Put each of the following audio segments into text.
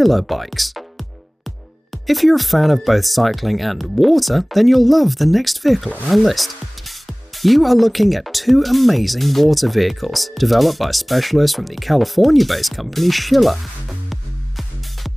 Bikes. If you're a fan of both cycling and water, then you'll love the next vehicle on our list. You are looking at two amazing water vehicles, developed by specialists from the California-based company Schiller.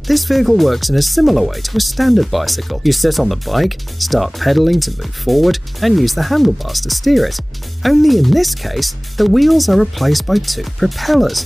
This vehicle works in a similar way to a standard bicycle. You sit on the bike, start pedaling to move forward, and use the handlebars to steer it. Only in this case, the wheels are replaced by two propellers.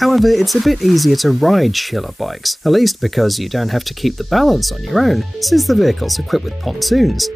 However, it's a bit easier to ride Schiller bikes, at least because you don't have to keep the balance on your own, since the vehicle's equipped with pontoons.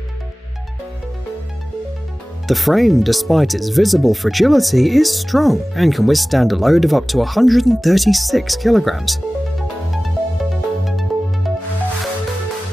The frame, despite its visible fragility, is strong and can withstand a load of up to 136 kilograms.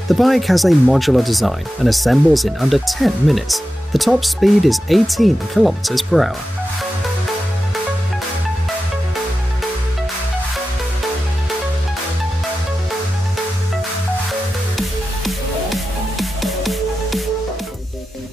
The bike has a modular design and assembles in under 10 minutes. The top speed is 18 kilometers per hour.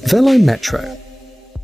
Velo Metro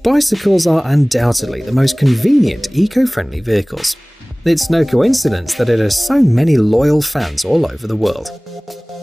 Bicycles are undoubtedly the most convenient eco-friendly vehicles. It's no coincidence that it has so many loyal fans all over the world.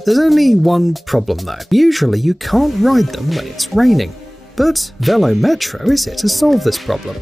There's only one problem though, usually you can't ride them when it's raining. But Velo Metro is here to solve this problem.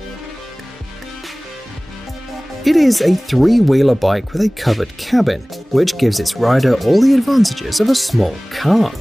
It is a three-wheeler bike with a covered cabin, which gives its rider all the advantages of a small car.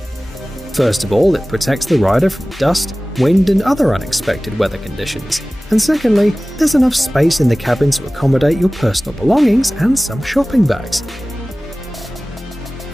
First of all, it protects the rider from dust, wind, and other unexpected weather conditions. And secondly, there's enough space in the cabin to accommodate your personal belongings and some shopping bags.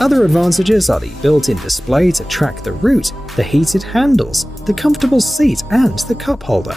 Other advantages are the built-in display to track the route, the heated handles, the comfortable seat, and the cup holder.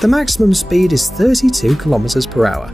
The maximum speed is 32 km per hour.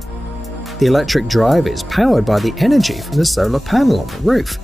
The electric drive is powered by the energy from the solar panel on the roof,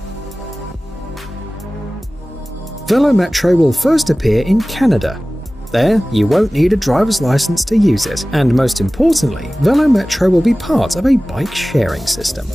Velo Metro will first appear in Canada. There, you won't need a driver's license to use it, and most importantly, Velo Metro will be part of a bike sharing system.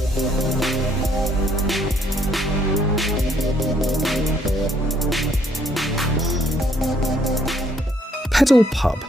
Pedal Pub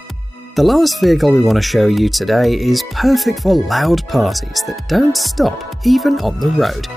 the last vehicle we want to show you today is perfect for loud parties that don't stop even on the road.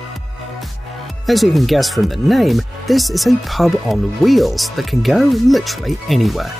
As you can guess from the name, this is a pub on wheels that can go literally anywhere.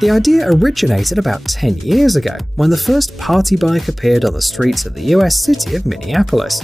The idea originated about 10 years ago, when the first party bike appeared on the streets of the US city of Minneapolis.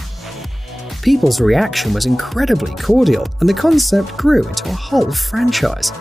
People's reaction was incredibly cordial, and the concept grew into a whole franchise.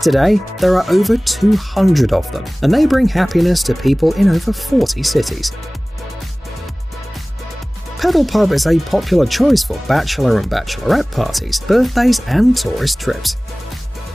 Today, there are over 200 of them, and they bring happiness to people in over 40 cities. Pedal Pub is a popular choice for bachelor and bachelorette parties, birthdays, and tourist trips.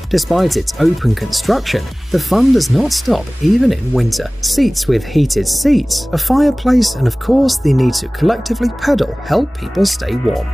Despite its open construction, the fun does not stop even in winter. Seats with heated seats, a fireplace, and of course the need to collectively pedal help people stay warm.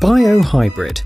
Biohybrid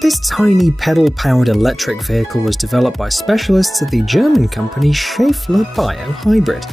this tiny pedal-powered electric vehicle was developed by specialists at the German company Schaeffler Biohybrid.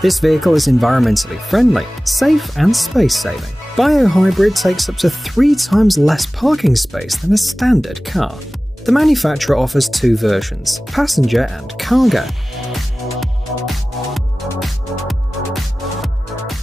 This vehicle is environmentally friendly, safe and space-saving. Biohybrid takes up to three times less parking space than a standard car. The manufacturer offers two versions, passenger and cargo.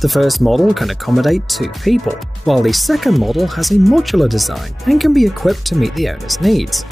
The first model can accommodate two people, while the second model has a modular design and can be equipped to meet the owner's needs.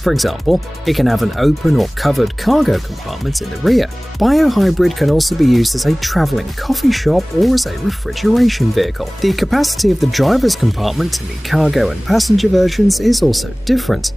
For example, it can have an open or covered cargo compartment in the rear. Biohybrid can also be used as a traveling coffee shop or as a refrigeration vehicle. The capacity of the driver's compartment in the cargo and passenger versions is also different.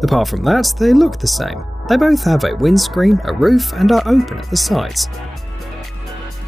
Apart from that, they look the same. They both have a windscreen, a roof, and are open at the sides.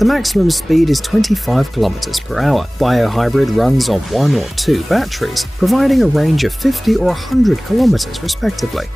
The maximum speed is 25 km per hour. Biohybrid runs on one or two batteries, providing a range of 50 or 100 km respectively.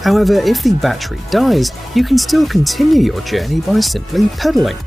However, if the battery dies, you can still continue your journey by simply pedaling.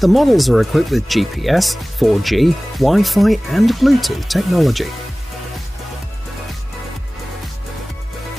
The models are equipped with GPS, 4G, Wi-Fi and Bluetooth technology.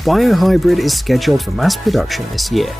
Biohybrid is scheduled for mass production this year,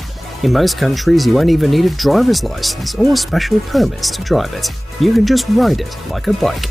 in most countries, you won't even need a driver's license or special permits to drive it. You can just ride it like a bike.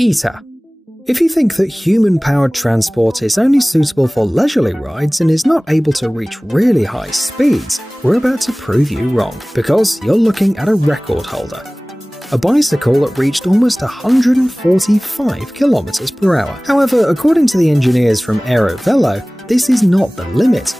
ETA If you think that human powered transport is only suitable for leisurely rides and is not able to reach really high speeds, we're about to prove you wrong, because you're looking at a record holder. A bicycle that reached almost 145 km per hour. However, according to the engineers from Aerovelo, this is not the limit.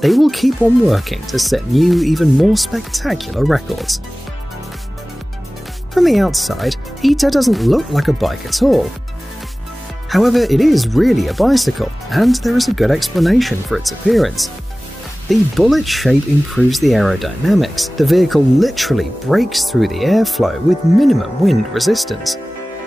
They will keep on working to set new, even more spectacular records. From the outside, Eta doesn't look like a bike at all. However, it is really a bicycle, and there is a good explanation for its appearance. The bullet shape improves the aerodynamics. The vehicle literally breaks through the airflow with minimum wind resistance.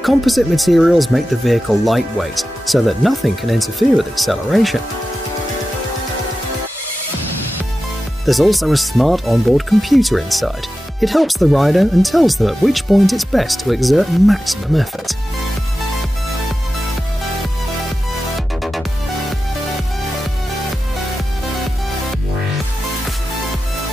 Composite materials make the vehicle lightweight, so that nothing can interfere with acceleration. There's also a smart onboard computer inside. It helps the rider and tells them at which point it's best to exert maximum effort.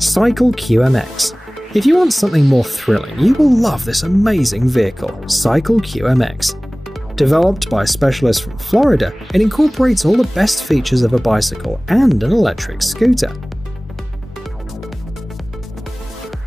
Cycle QMX. If you want something more thrilling, you will love this amazing vehicle, Cycle QMX. Developed by specialists from Florida, it incorporates all the best features of a bicycle and an electric scooter.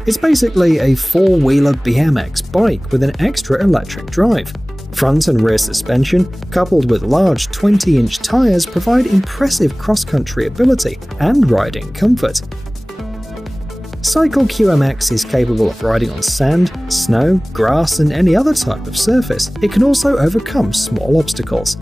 It's basically a four-wheeler BMX bike with an extra electric drive. Front and rear suspension, coupled with large 20-inch tyres provide impressive cross-country ability and riding comfort. Cycle QMX is capable of riding on sand, snow, grass, and any other type of surface. It can also overcome small obstacles.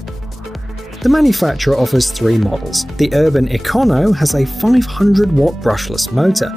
The manufacturer offers three models. The Urban Econo has a 500 watt brushless motor.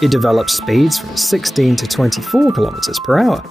It develops speeds from 16 to 24 km per hour.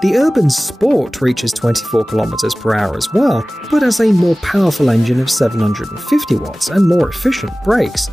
The Urban Sport reaches 24 km per hour as well, but has a more powerful engine of 750 watts and more efficient brakes.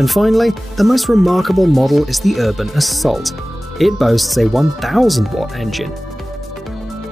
And finally, the most remarkable model is the Urban Assault. It boasts a 1000 watt engine.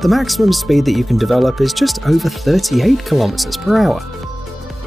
The maximum speed that you can develop is just over 38 km per hour.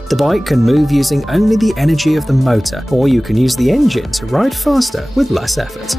The bike can move using only the energy of the motor, or you can use the engine to ride faster with less effort.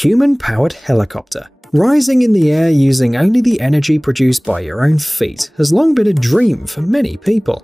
Human powered helicopter. Rising in the air using only the energy produced by your own feet has long been a dream for many people.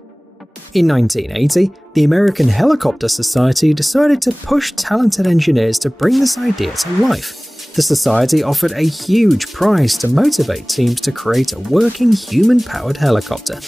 In 1980, the American Helicopter Society decided to push talented engineers to bring this idea to life. The society offered a huge prize to motivate teams to create a working human powered helicopter.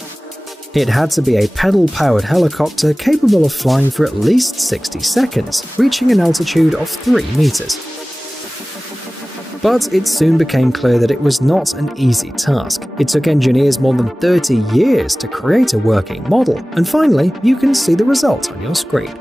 It had to be a pedal powered helicopter capable of flying for at least 60 seconds, reaching an altitude of 3 meters. But it soon became clear that it was not an easy task. It took engineers more than 30 years to create a working model, and finally, you can see the result on your screen.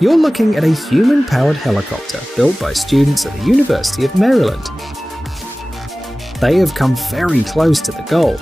You're looking at a human-powered helicopter built by students at the University of Maryland. They have come very close to the goal.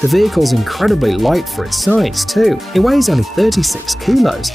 The vehicle's incredibly light for its size too. It weighs only 36 kilos,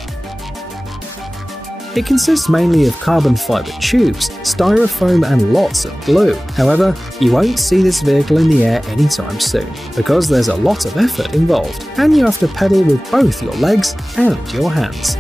it consists mainly of carbon fibre tubes, styrofoam and lots of glue. However, you won't see this vehicle in the air anytime soon, because there's a lot of effort involved, and you have to pedal with both your legs and your hands.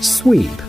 Shweeb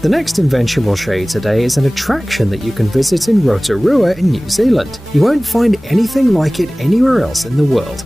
the next invention we'll show you today is an attraction that you can visit in Rotorua in New Zealand. You won't find anything like it anywhere else in the world.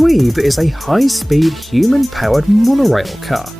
Shweeb is a high-speed human-powered monorail car.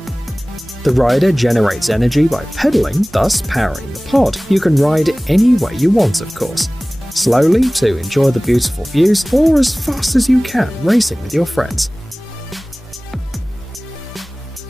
The rider generates energy by pedaling, thus powering the pod. You can ride any way you want, of course. Slowly to enjoy the beautiful views, or as fast as you can racing with your friends.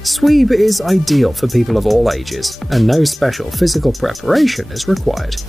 Shweeb is ideal for people of all ages, and no special physical preparation is required.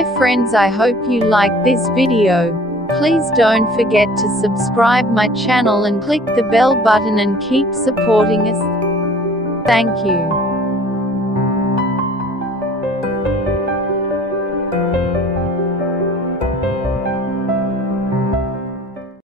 Hi friends I hope you like this video. Please don't forget to subscribe my channel and click the bell button and keep supporting us. Thank you.